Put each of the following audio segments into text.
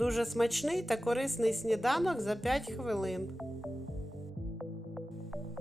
Дуже смачний та корисний сніданок за 5 хвилин.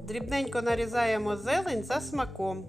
Дрібненько нарізаємо зелень за смаком.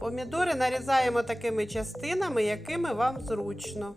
Помідори нарізаємо такими частинами, якими вам зручно.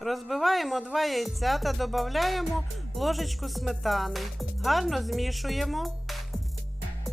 Розбиваємо 2 яйця та додаємо ложечку сметани. Гарно змішуємо.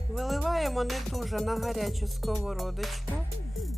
Виливаємо не дуже на гарячу сковородочку.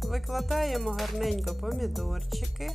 Викладаємо гарненько помідорчики.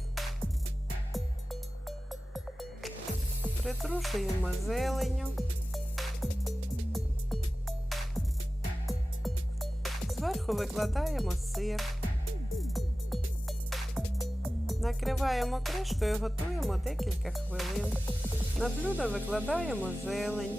Притрушуємо зеленю. Зверху викладаємо сир. Накриваємо кришкою, готуємо декілька хвилин. На блюдо викладаємо зелень.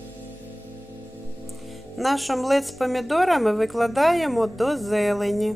Наш омлет з помідорами викладаємо до зелені.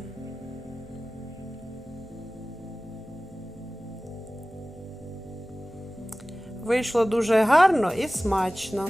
Вийшло дуже гарно і смачно.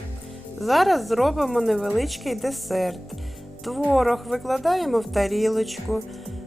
Зараз зробимо невеличкий десерт. Творог викладаємо в тарілочку,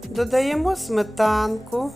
додаємо сметанку,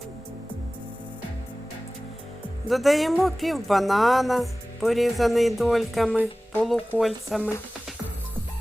додаємо пів банана, порізаний дольками, полукольцями.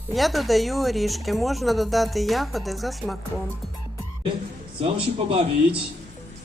Я dodаю орішки, можна dodати ягоди за смаком. Chcą się pobawić.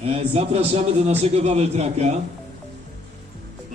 E, Zapraszamy do naszego Waweltraka.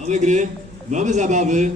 Mamy gry, mamy zabawy.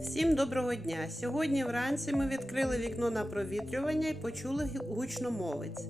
Всім доброго дня! Сьогодні вранці ми відкрили вікно на провітрювання і почули гучномовець.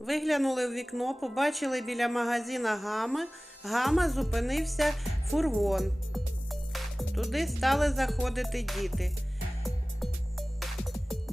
Виглянули в вікно, побачили біля магазина Гами. Гама зупинився фургон. Туди стали заходити діти.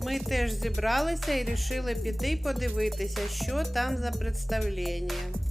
Ми теж зібралися і вирішили піти подивитися, що там за представлення.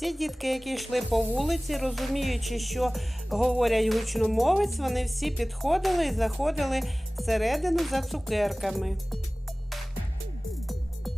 Всі дітки, які йшли по вулиці, розуміючи, що говорять гучномовець, вони всі підходили і заходили всередину за цукерками.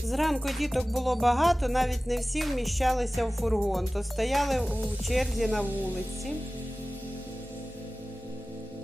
Зранку діток було багато, навіть не всі вміщалися в фургон, то стояли у черзі на вулиці.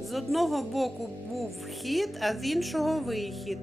З одного боку був вхід, а з іншого вихід.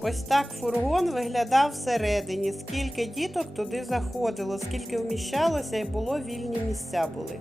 Ось так фургон виглядав всередині, скільки діток туди заходило, скільки вміщалося і було вільні місця були.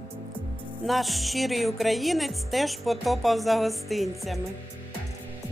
Наш щирий українець теж потопав за гостинцями.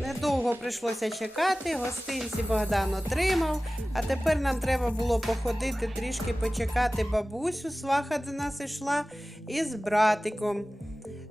Недовго прийшлося чекати, гостинці Богдан отримав, а тепер нам треба було походити трішки почекати бабусю, сваха до нас йшла, із братиком.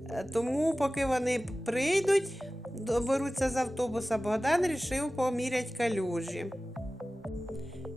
Е, Тому, поки вони прийдуть, доберуться з автобуса, Богдан рішив помірять калюжі.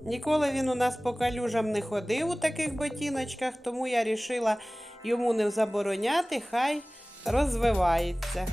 Ніколи він у нас по калюжам не ходив у таких ботиночках, тому я рішила йому не забороняти, хай розвивається.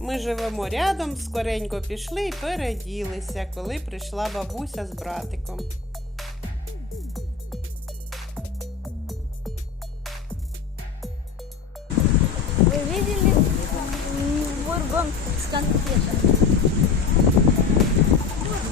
Ми живемо рядом, скоренько пішли і переділися, коли прийшла бабуся з братиком. М, фургон с конфетами?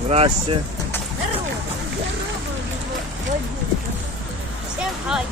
Здрасте. Здорово, здорово. Всем хай.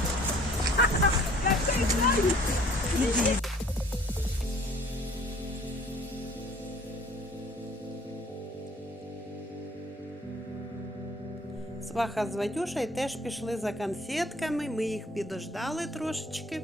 Сваха з Вадюшею теж пішли за конфетками, ми їх підождали трошечки.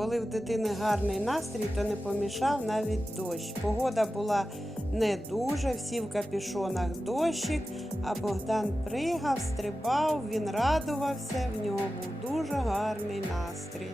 Коли в дитини гарний настрій, то не помішав навіть дощ. Погода була не дуже, всі в капішонах дощик, а Богдан пригав, стрибав, він радувався, в нього був дуже гарний настрій.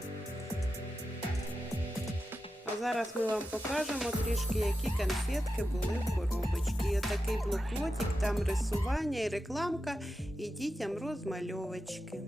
А зараз ми вам покажемо трішки, які конфетки були в коробочці. І отакий блокнотик, там рисування і рекламка, і дітям розмальовочки.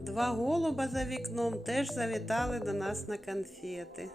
Два голуба за вікном теж завітали до нас на конфети.